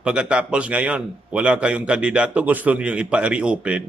Pagkatapos ngayon, wala kayong kandidato, gusto niyo ipa-reopen,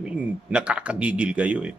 nakakagigil kayo eh.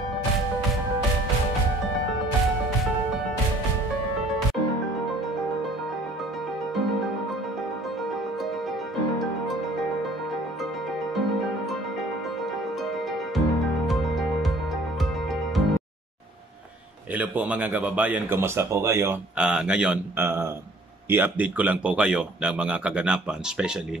Hello po mga kababayan, kumusta po kayo? Ah, ngayon, ah, i-update ko lang po kayo ng mga kaganapan, especially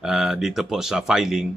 ah, dito po sa filing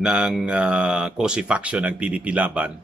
ng uh, COSI faction ng PDP Laban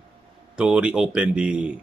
to reopen the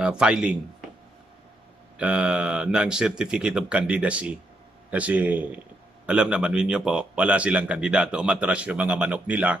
ah, filing ah, ng Certificate of Candidacy kasi alam naman ninyo po, wala silang kandidato, umatras yung mga manok nila.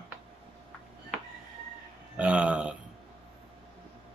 Ah,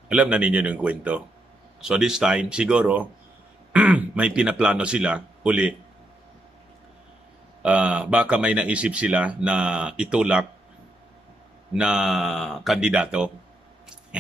alam na ninyo yung kwento. So this time, siguro, may pinaplano sila uli. Uh, baka may naisip sila na itulak na kandidato.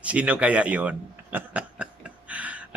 Sino kaya yon?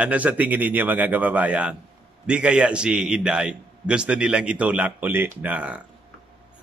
ano sa tingin ninyo mga kababayan? Di kaya si Inday gusto nilang itulak uli na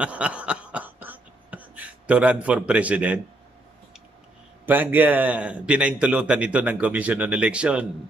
to run for president? pag uh, pinaintulutan ito ng Commission on Election,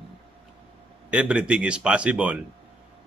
everything is possible,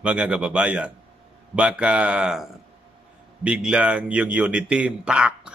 mga kababayan. Baka biglang yung unit team, pak!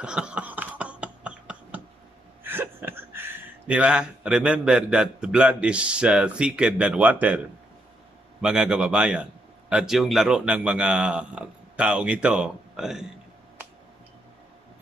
Di ba? Remember that blood is uh, thicker than water, mga kababayan. At yung laro ng mga taong ito, ay,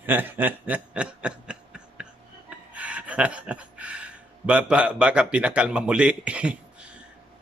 baka, baka pinakalma muli.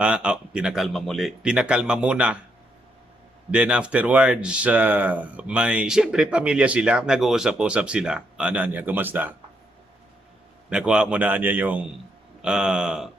ah, oh, pinakalma muli. Pinakalma muna. Then afterwards, uh, may, siyempre pamilya sila, nag-uusap-usap sila. Ano niya, kumusta? Nakuha mo na niya yung uh,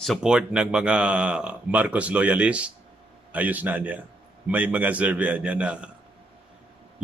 support ng mga Marcos loyalist. Ayos na niya. May mga survey niya na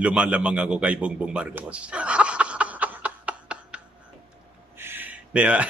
lumalamang ako kay Bongbong Marcos. Di ba?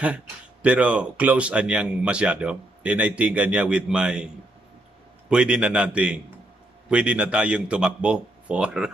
Pero close anyang masyado. And I think anya with my, pwede na nating, pwede na tayong tumakbo for,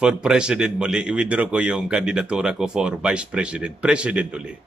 for president muli. I-withdraw ko yung kandidatura ko for vice president. President uli.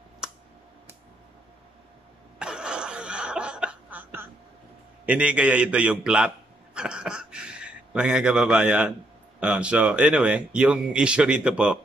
Hindi kaya ito yung plot? Mga kababayan. Uh, so anyway, yung issue rito po,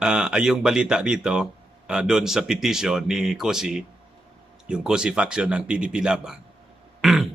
uh, yung balita dito uh, doon sa petition ni Kosi, yung Kosi faction ng PDP Laban,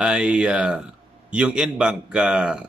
ay uh, yung Inbank uh,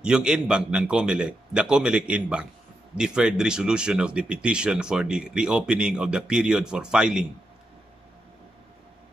yung Inbank ng COMELEC, the COMELEC Inbank, deferred resolution of the petition for the reopening of the period for filing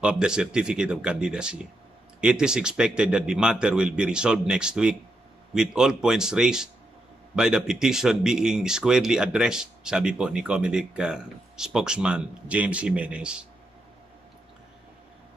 of the certificate of candidacy. It is expected that the matter will be resolved next week with all points raised by the petition being squarely addressed, sabi po ni Comelec uh, spokesman James Jimenez.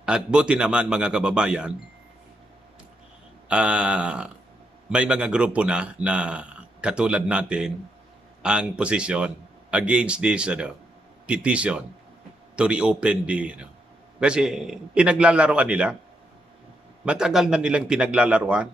At buti naman mga kababayan, uh, may mga grupo na na katulad natin ang posisyon against this ano, petition to reopen the know, kasi pinaglalaroan nila matagal na nilang pinaglalaroan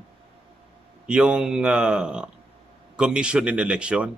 yung uh, Commission in Election.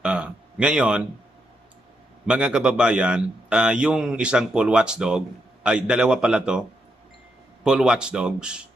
Uh, ngayon, mga kababayan, uh, yung isang poll watchdog, ay dalawa pala to, poll watchdogs,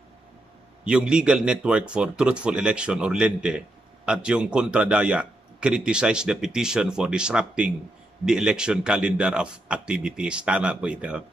yung Legal Network for Truthful Election or LENTE at yung Kontradaya criticize the petition for disrupting the election calendar of activities. Tama po ito.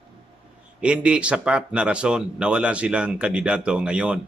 Hindi sapat na rason na wala silang kandidato ngayon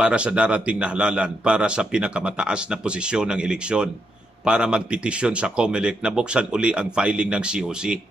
para sa darating na halalan, para sa pinakamataas na posisyon ng eleksyon, para magpetisyon sa COMELEC na buksan uli ang filing ng COC.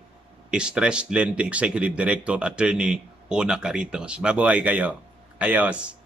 Stressed Lente Executive Director Attorney Ona Caritos. Mabuhay kayo. Ayos.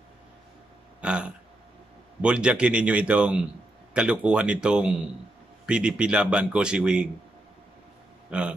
Ah, buljakin ninyo itong kalukuhan nitong PDP laban ko si Wing. Ah,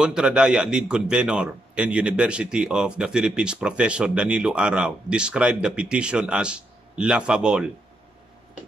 Kontradaya lead convener and University of the Philippines Professor Danilo Araw described the petition as laughable.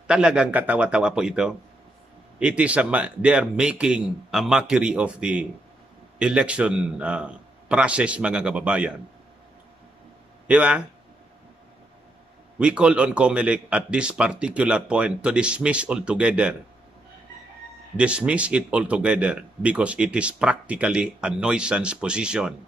Talagang katawa-tawa po ito. it is a ma- they are making a mockery of the election uh, process mga kababayan. Di ba? We call on COMELEC at this particular point to dismiss altogether. Dismiss it altogether because it is practically a nuisance position.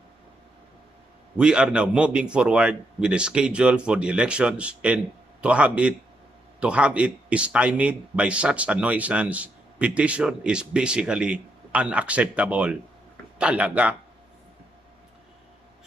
We are now moving forward with the schedule for the elections and to have it to have it stymied by such a nuisance petition is basically unacceptable. Talaga.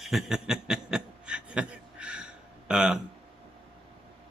uh,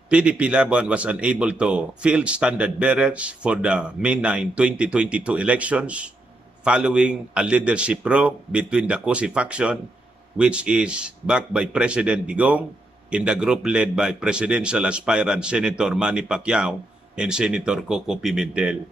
PDP Laban was unable to field standard bearers for the May 9, 2022 elections following a leadership row between the COSI faction, which is backed by President Digong, in the group led by presidential aspirant Senator Manny Pacquiao and Senator Coco Pimentel.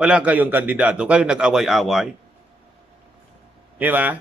Wala kayong kandidato, kayo nag-away-away. Di ba?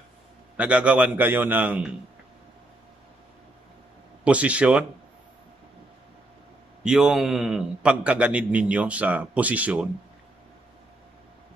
Nagagawan kayo ng posisyon, yung pagkaganid ninyo sa posisyon,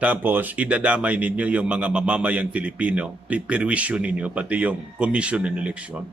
tapos idadamay ninyo yung mga mamamayang Pilipino, pipirwisyo ninyo, pati yung Commission on Election.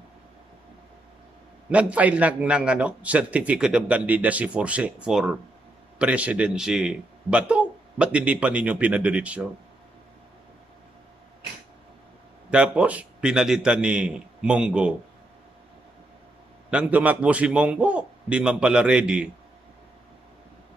Nag-file na ng ano, Certificate of Candidacy for, for Presidency Bato. Ba't hindi pa ninyo pinadiretso? Tapos, pinalitan ni Mongo. Nang tumakbo si Mongo, di man pala ready.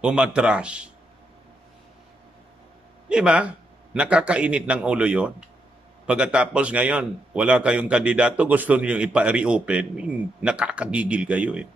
Umatras. Di ba? Nakakainit ng ulo yon. Pagkatapos ngayon, wala kayong kandidato, gusto niyo ipa-reopen, nakakagigil kayo eh.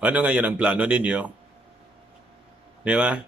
Ano ngayon ang plano ninyo? Di ba?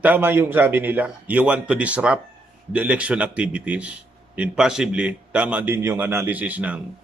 Tama yung sabi nila, you want to disrupt the election activities. And possibly, tama din yung analysis ng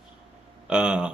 uh,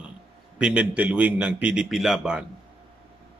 Pimentel Wing ng PDP Laban.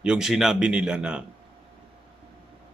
Yung sinabi nila na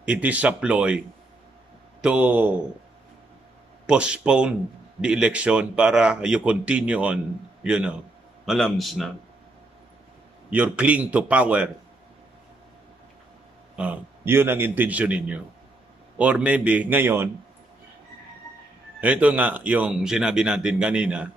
it is a ploy to postpone the election para you continue on, you know, alams na. You're cling to power. Uh, yun ang intention ninyo. Or maybe ngayon, ito nga yung sinabi natin kanina,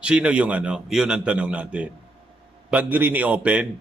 sino yung ano, yun ang tanong natin. Pag rini-open,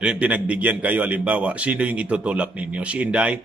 pinagbigyan kayo, alimbawa, sino yung itutulak ninyo? Si Inday?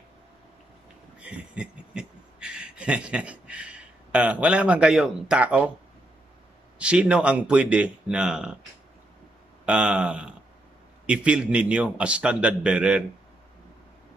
uh, wala man kayong tao. Sino ang pwede na uh, i-field ninyo as standard bearer?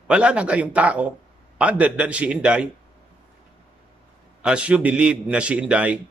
Wala na kayong tao other than si Inday, as you believe na si Inday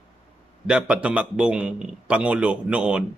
dapat tumakbong Pangulo noon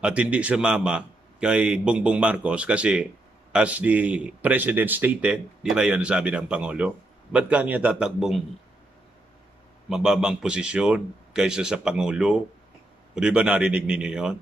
at hindi sumama kay Bongbong Marcos kasi as the President stated, di ba yan sabi ng Pangulo, ba't kanya tatakbong mababang posisyon kaysa sa Pangulo? O di ba narinig ninyo yon?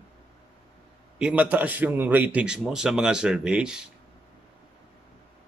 Imataas yung ratings mo sa mga surveys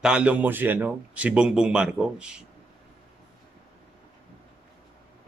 Talo mo si ano, si Bongbong Marcos.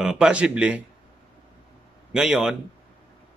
Uh, possibly, ngayon,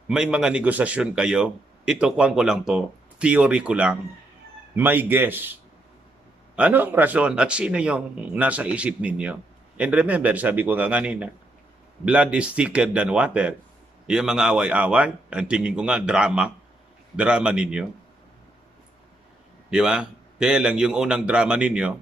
may mga negosasyon kayo. Ito, kuhan ko lang to. Theory ko lang. May guess. Ano ang rason at sino yung nasa isip ninyo? And remember, sabi ko nga kanina, blood is thicker than water. Yung mga away-away, ang tingin ko nga, drama. Drama ninyo. Di ba? Kaya lang yung unang drama ninyo,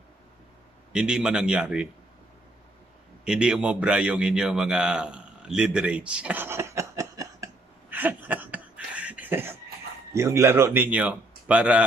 hindi man nangyari. Hindi umobra yung inyong mga leverage. yung laro ninyo para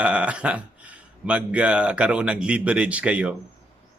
magkaroon uh, ng leverage kayo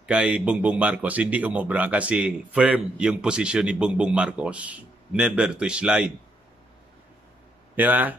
kay Bongbong Marcos, hindi umobra kasi firm yung posisyon ni Bongbong Marcos. Never to slide. Di ba?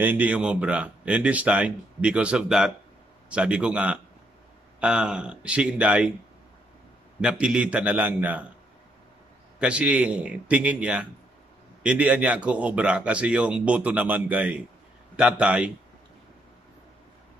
eh, hindi umobra. And this time, because of that, sabi ko nga, uh, si Inday, napilitan na lang na kasi tingin niya, hindi niya ako obra kasi yung boto naman kay tatay,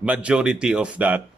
majority of that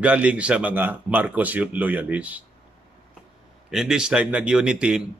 galing sa mga Marcos Youth Loyalists. And this time, nag-unity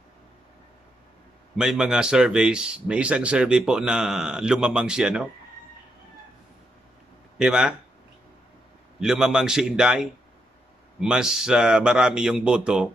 may mga surveys, may isang survey po na lumamang siya, no? Di ba? lumamang si Inday, mas uh, marami yung boto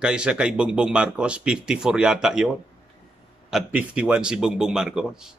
kaysa kay Bongbong Marcos. 54 yata yon At 51 si Bongbong Marcos.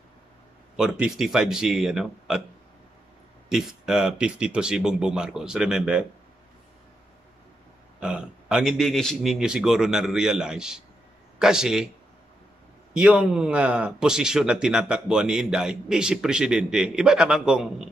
Or 55 si, ano, at 50, uh, 52 si Bongbong Marcos. Remember? Uh, ang hindi ninyo siguro na-realize, kasi yung uh, posisyon na tinatakbuhan ni Inday, may si Presidente. Iba naman kung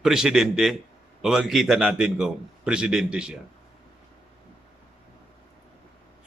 Presidente, o magkita natin kung Presidente siya.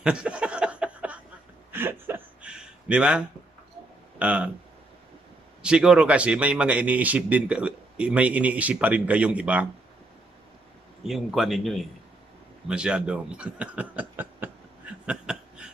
Di ba? Uh, siguro kasi may mga iniisip din, may iniisip pa rin kayong iba. Yung kuha ninyo eh, masyadong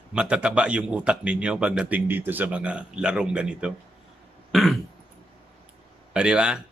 matataba yung utak ninyo pagdating dito sa mga larong ganito. ah, di ba?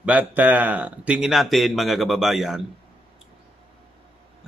But uh, tingin natin mga kababayan,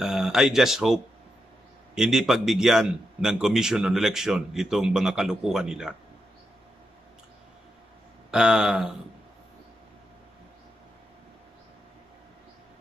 uh, I just hope hindi pagbigyan ng Commission on Election itong mga kalukuhan nila. Uh,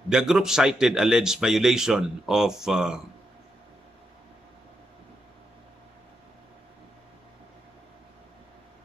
the group cited alleged violation of uh,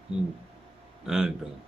Hmm. Ano?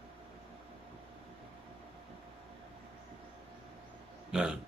Ah.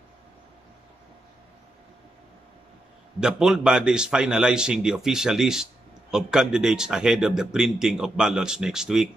The poll body is finalizing the official list of candidates ahead of the printing of ballots next week.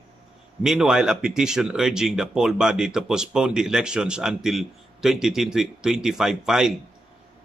Meanwhile, a petition urging the poll body to postpone the elections until 2025 filed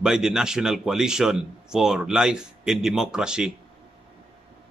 by the National Coalition for Life and Democracy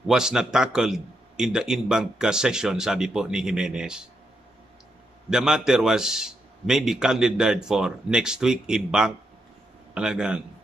was not tackled in the in-bank session, sabi po ni Jimenez. The matter was maybe candidate for next week in bank. Talagang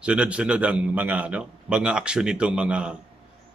sunod-sunod ang mga ano, mga aksyon nitong mga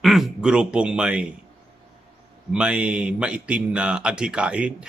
grupong may may maitim na adhikain.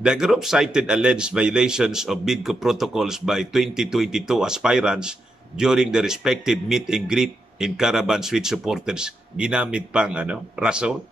The group cited alleged violations of BIDCO protocols by 2022 aspirants during the respective meet and greet in Caravan Suite supporters ginamit pang ano, rason.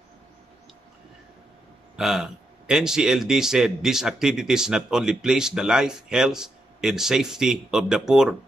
Uh, NCLD said these activities not only place the life, health, and safety of the poor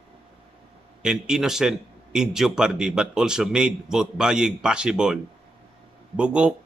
and innocent in jeopardy but also made vote buying possible. Bugok.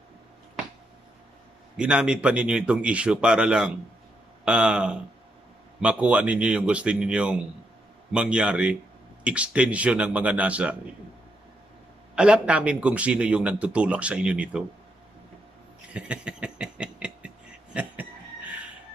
Ginamit pa ninyo itong issue para lang uh, makuha ninyo yung gusto ninyong mangyari, extension ng mga nasa alam namin kung sino yung nagtutulak sa inyo nito.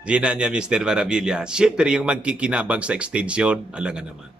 Gina niya, Mr. Maravilla. Siyempre, yung magkikinabang sa extension, alam nga naman.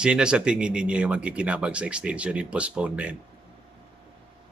sino sa tingin ninyo yung magkikinabang sa extension in postponement?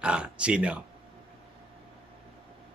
Ah, sino?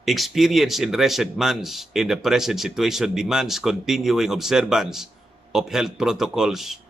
Experience in recent months in the present situation demands continuing observance of health protocols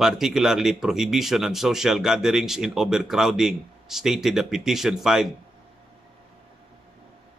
particularly prohibition on social gatherings in overcrowding, stated the petition filed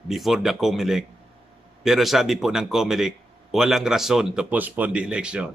before the COMELEC. Pero sabi po ng COMELEC, walang rason to postpone the election.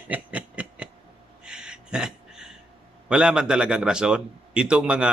Wala man talagang rason. Itong mga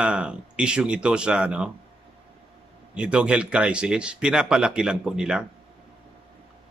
isyong ito sa ano, itong health crisis, pinapalaki lang po nila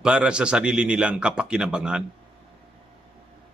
para sa sarili nilang kapakinabangan.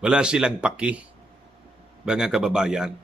Wala silang paki, mga kababayan.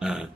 Ah.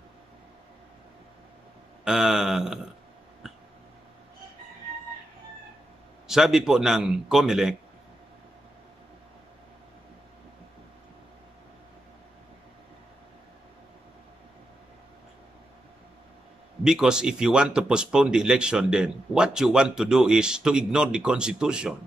Ah. Sabi po ng COMELEC, Because if you want to postpone the election, then what you want to do is to ignore the Constitution.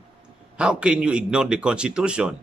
How can you ignore the Constitution?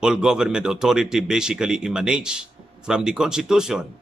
All government authority basically emanates from the Constitution.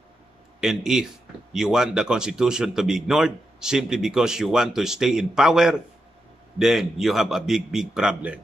And if you want the Constitution to be ignored simply because you want to stay in power, then you have a big, big problem.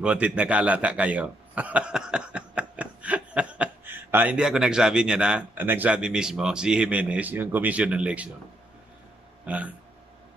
Butit nakalata kayo. ah, hindi ako nagsabi niya na, nagsabi mismo, si Jimenez, yung Commission on Election. Ah,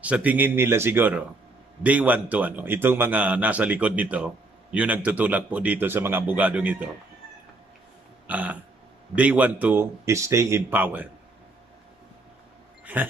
sa tingin nila siguro, they want to ano, itong mga nasa likod nito, yung nagtutulak po dito sa mga abogadong ito, uh, they want to stay in power.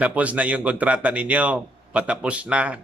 Tapos na yung kontrata ninyo. Patapos na.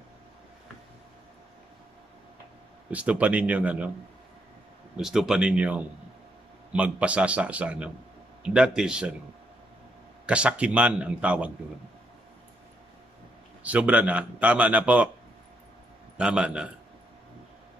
Gusto pa ninyong ano? Gusto pa ninyong magpasasa sa ano? That is ano, kasakiman ang tawag doon. Sobra na. Tama na po. Tama na.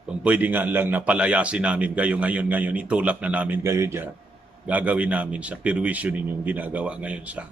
Kung pwede nga lang na palayasin namin kayo ngayon-ngayon, itulak na namin kayo dyan. Gagawin namin sa perwisyo ninyong ginagawa ngayon sa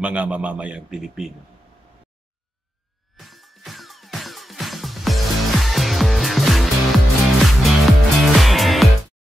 mga mamamayang Pilipino.